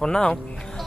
For now,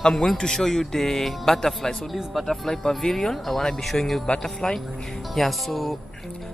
I'm going to show you the butterfly. So this butterfly pavilion, I want to be showing you butterfly. Yeah, so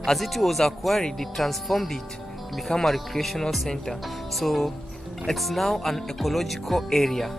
as it was acquired, they transformed it to become a recreational center. So it's now an ecological area.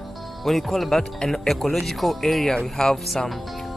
When you call about an ecological area, we have some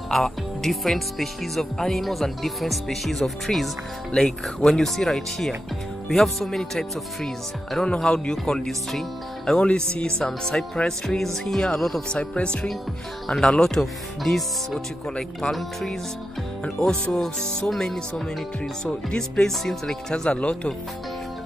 uh, different species of animals and different species of trees. Like when you see right here, we have so many types of trees. I don't know how do you call this tree. I only see some cypress trees here, a lot of cypress tree, and a lot of these what you call like palm trees, and also so many so many trees. So this place seems like it has a lot of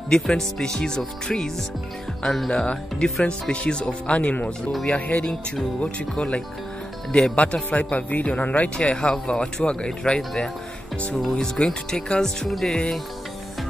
different species of trees and uh, different species of animals. So we are heading to what we call like the butterfly pavilion, and right here I have our tour guide right there. So he's going to take us through the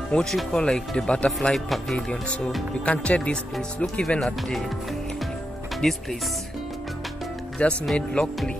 what you call like the butterfly pavilion. So you can check this place. Look even at the this place. Just made locally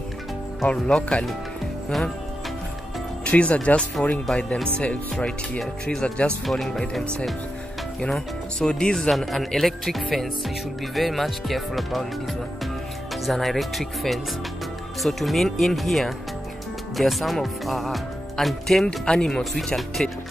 or locally. Trees are just falling by themselves right here. Trees are just falling by themselves you know? So this is an, an electric fence. You should be very much careful about this one. It's an electric fence. So to mean in here there are some of uh, untamed animals which are tamed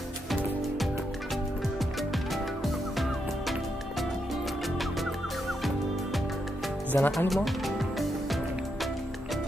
Animal?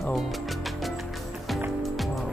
Oh. Wow.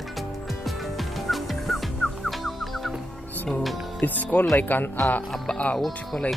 So it's called like an uh, what you call like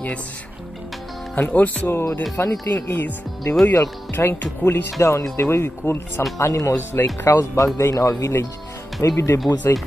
yes. And also the funny thing is the way we are trying to cool it down is the way we cool some animals like cows back there in our village. Maybe the bulls like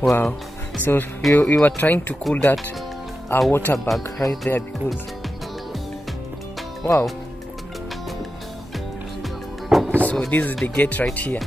wow. So you, you were trying to cool that uh, water bag right there because wow. So this is the gate right here.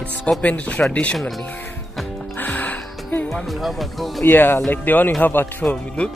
It's opened traditionally. Yeah like the one we have at home look.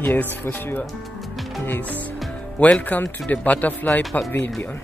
Yes for sure. Yes. Welcome to the butterfly pavilion.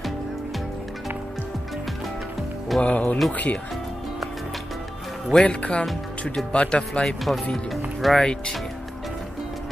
Wow look here welcome to the butterfly pavilion right here.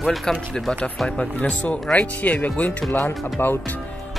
Welcome to the butterfly pavilion. So right here we are going to learn about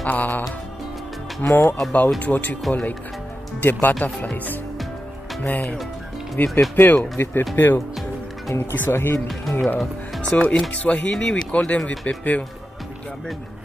uh more about what we call like the butterflies. Man vipepeo vipepeo in kiswahili yeah. so in kiswahili we call them vipepeo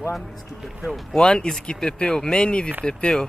One is kipepeo. one is kipepeo. Many vipepeo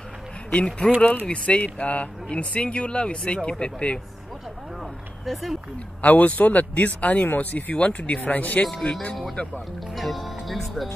in plural we say it, uh, in singular we say kipepeo I was told that these animals, if you want to differentiate The it, name waterbuck means that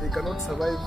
they cannot survive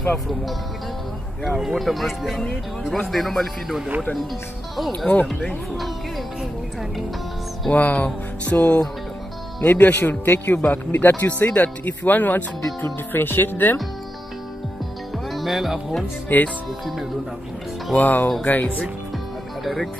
far from water. Yeah, water must be around. because they normally feed on the water lilies. That's Oh. their main food. wow. So maybe I should take you back. That you say that if one wants to, di- to differentiate them, The male have horns, yes. the female don't have horns. Wow, guys, A, a direct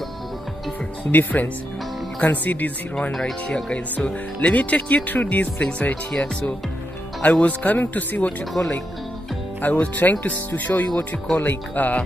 difference. difference. You can see this one right here, guys. So let me take you through this place right here. So I was coming to see what you call like. I was trying to to show you what you call like uh,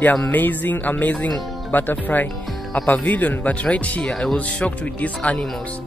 the amazing, amazing butterfly a pavilion. But right here, I was shocked with these animals.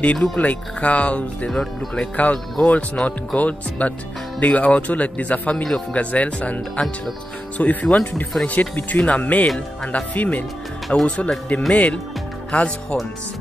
They look like cows. They don't look like cows. Goats, not goats, but they are also like there's a family of gazelles and antelopes. So if you want to differentiate between a male and a female, I told that the male has horns.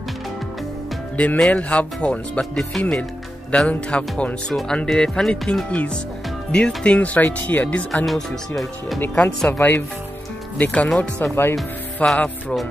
The male have horns, but the female doesn't have horns. So and the funny thing is, these things right here, these animals you see right here, they can't survive. They cannot survive far from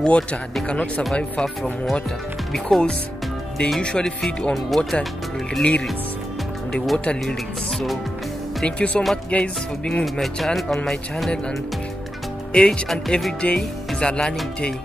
water. They cannot survive far from water because they usually feed on water lilies, on the water lilies. So thank you so much, guys, for being with my channel on my channel. And each and every day is a learning day.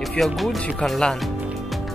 If you are good, you can learn.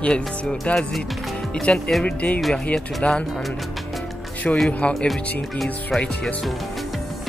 Yes, so that's it. Each and every day we are here to learn and show you how everything is right here. So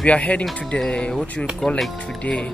we are heading to the what you call like today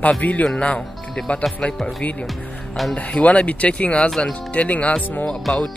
pavilion now, to the butterfly pavilion, and he wanna be taking us and telling us more about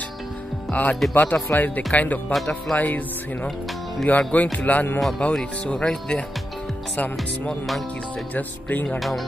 uh, the butterflies, the kind of butterflies. You know, we are going to learn more about it. So right there, some small monkeys that just playing around.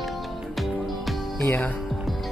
Yeah.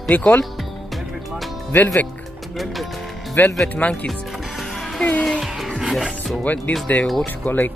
They call Velvet velvet Velvet. velvet monkeys. Yes, so what this the what you call like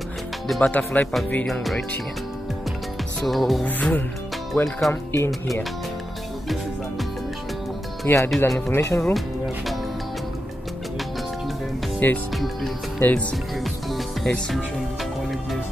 the butterfly pavilion right here. So vroom, welcome in here. So this is an information room Yeah, this is an information room. Uh, students, Yes. Yes. Institutions, colleges,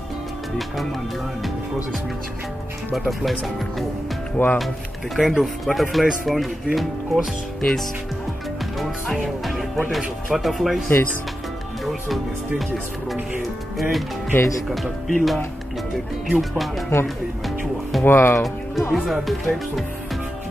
they come and learn the process which butterflies undergo. Wow. The kind of butterflies found within coast, Yes. and also the importance of butterflies, Yes. and also the stages from the egg, Yes. the caterpillar, to the pupa, until they mature. Wow. So these are the types of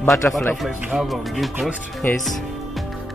Butterfly. butterflies we have on the coast. Yes.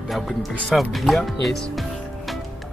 They have been preserved here. Yes.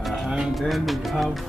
Uh, and then we have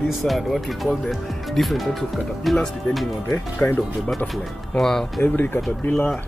these are what we call the different types of caterpillars depending on the kind of the butterfly. Wow. Every caterpillar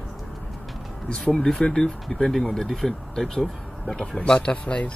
is formed differently depending on the different types of butterflies. Butterflies.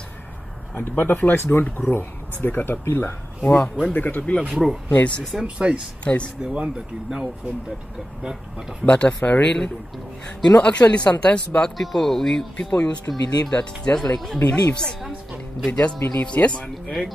and the butterflies don't grow. It's the caterpillar. Wow. When the caterpillar grow, Yes. the same size Yes. is the one that will now form that that butterfly. Butterfly. Really? They don't grow. You know, actually, sometimes back people we people used to believe that it's just like beliefs. They just beliefs. Yes. An egg.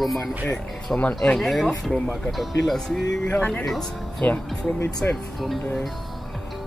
From an egg. From an egg. Then from a caterpillar, see we have eggs. From, Yeah. From itself, from the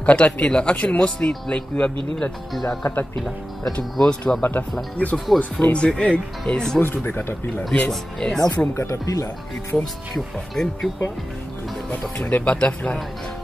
Caterpillar. Actually, mostly like we are believe that it is a caterpillar that goes to a butterfly. yes, of course. From Yes. the egg, Yes. it goes to the caterpillar. This Yes, one. yes. Now from caterpillar, it forms pupa. Then pupa to the butterfly. To The butterfly.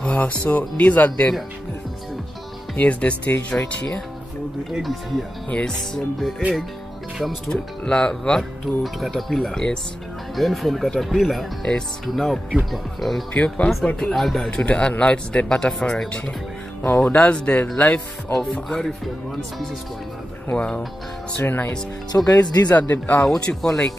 Wow. So these are the yeah, yes, the stage. here's the stage right here. So the egg is here. Yes. From the egg, it comes to larva. to, to caterpillar. Yes. Then from caterpillar Yes. to now pupa. From pupa Pupa to adult. to the and now it's the butterfly right here. Wow, that's the life of They vary from one species to another. Wow, it's very nice. So, guys, these are the uh, what you call like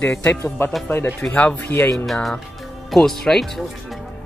the type of butterfly that we have here in uh, coast, right?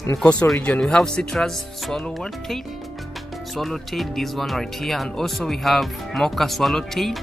In coastal region, we have citrus swallowtail, tail, swallowtail, this one right here, and also we have mocker swallowtail.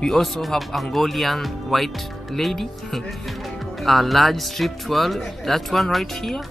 We also have Angolian white lady, a large striped whale, that one right here,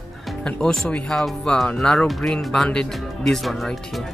and also we have uh, narrow green banded, this one right here.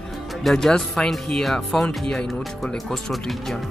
They're just find here, found here in what you call the coastal region.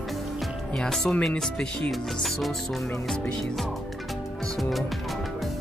Yeah, so many species, so so many species. So,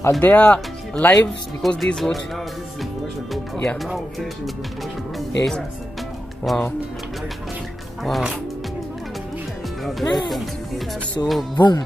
are there lives because this what? Now this is information room. After Yeah. Now finishing with information room. we Yes. Wow, wow. Now the life ones you go inside. So, boom,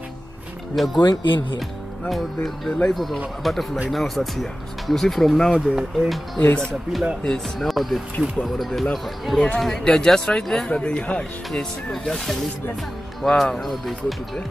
we are going in here. Now the, the life of a butterfly now starts here. You see from now the egg, Yes. the caterpillar, Yes. now the pupa or the larva brought here. They're just right there? After there. they hatch, Yes. they just release them. Wow. Now they go to the,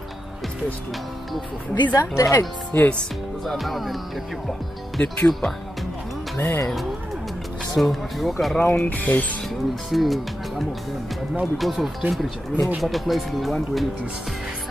the space to look for food. These are the eggs. Yes, Those are now the, the pupa. the pupa. Man. So, If you walk around, yes. you will see some of them. But now because of temperature, you know butterflies they want when it is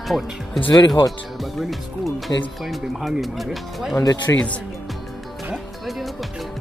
hot. It's very hot Uh, But when it's cool, Yes. you find them hanging on the on the trees.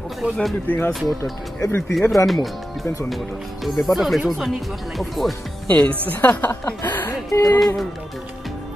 Of course, everything has water. Everything, every animal depends on water. So the butterflies So you also also, need water like of course. Yes. cannot survive without water.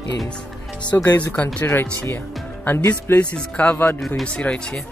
yes. So, guys, you can tell right here. And this place is covered with, you see right here.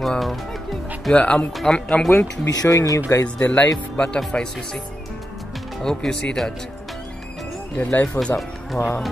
Wow. Yeah, I'm, I'm, I'm going to be showing you guys the live butterflies, you see. I hope you see that. The life was up. Wow.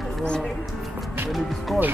When it is cold,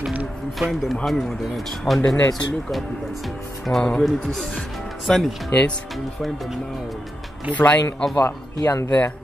you find them hanging on the net. On the As net. you look up, you can see. Wow. But when it is sunny, Yes. you find them now. Flying over here and there.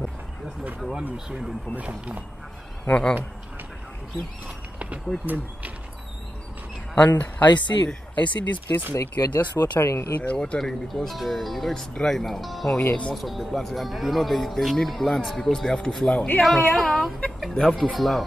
We have different types of butterflies here now. Just like the one you saw in the information room. Wow. You see? There are quite many. And I see, I see this place like you're just watering it. Uh, watering because the, you know it's dry now. Oh yes. Most of the plants, and you know they, they need plants because they have to flower. Yeah, yeah. They have to flower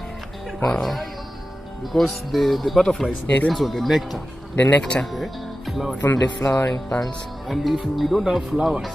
Wow. because the, the butterflies Yes. depends on the nectar. The nectar Okay? From the flowering plants. And if we don't have flowers,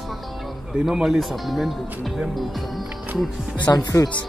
they normally supplement them with some fruits. Some fruits.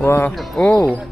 Wow. Oh.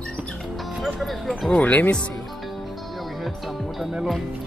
Oh, let me see. Here we had some watermelon,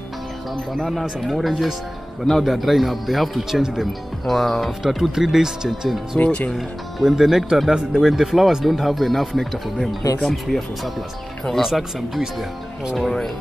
some bananas, some oranges, but now they are drying up. They have to change them Wow. After two three days, change change. So they change. when the nectar does, when the flowers don't have enough nectar for them, they Yes. come here for surplus. Wow. They suck some juice there. Alright.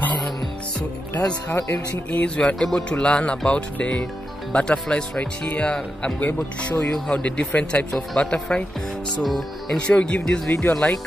Man, so that's how everything is. We are able to learn about the butterflies right here. I'm able to show you how the different types of butterfly. So ensure you give this video a like.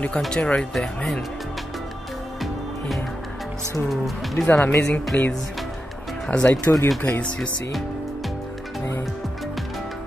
You can tell right there, man. Yeah. So this is an amazing place. As I told you guys, you see. Man,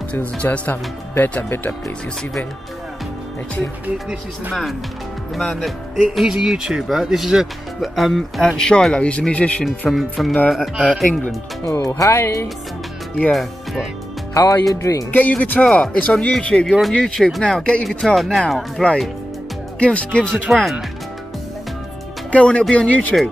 it was just a better, better place. You see, right here. This is the man. The man that he's a YouTuber. This is a um, uh, Shiloh. He's a musician from from uh, uh, England. Oh, hi. Yeah. How are you doing? Get your guitar. It's on YouTube. You're on YouTube now. Get your guitar now and play. Give us give us a twang. Go on. It'll be on YouTube.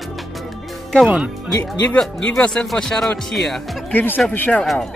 Go on. Gi- give your, give yourself a shout out here. Give yourself a shout out.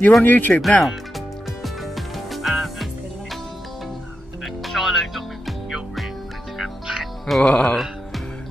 You're on YouTube now. Wow.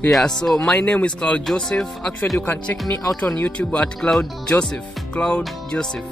Yeah, so my name is Cloud Joseph. Actually, you can check me out on YouTube at Cloud Joseph. Cloud Joseph.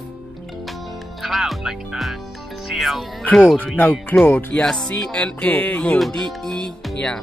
Cloud, like uh, CL. Claude. No, Claude. Yeah, C L A U D E. Yeah.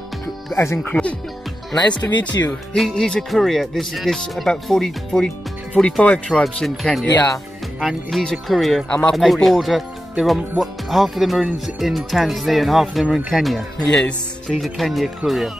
As in Claude. Nice to meet you. He, he's a Kuria. There's there's about 40, 40, 45 tribes in Kenya. Yeah. and he's a Kuria. I'm a and they Kuria. border. They're on what? Half of them are in, in Tanzania and half of them are in Kenya. Yes. So he's a Kenya Kuria.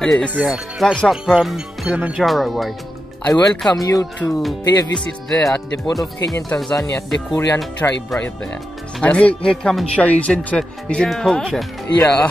Yes. Yeah, that's up um, Kilimanjaro way. I welcome you to pay a visit there at the border of Kenya and Tanzania, the Korean tribe right there. And Just- he he'll come and show you he's into he's into culture. yeah.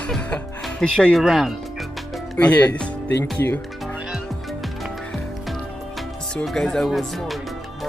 He'll show you around. Okay. Yes. Thank you. So guys, I was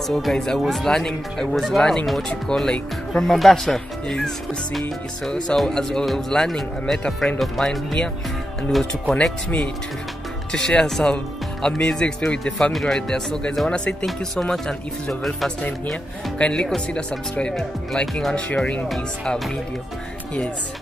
so guys, I was learning I was learning what you call like From Mombasa. is to see so so as I was learning I met a friend of mine here and it was to connect me to to share some amazing experience with the family right there. So guys I want to say thank you so much and if it's your very first time here kindly consider subscribing liking and sharing this uh, video. Yes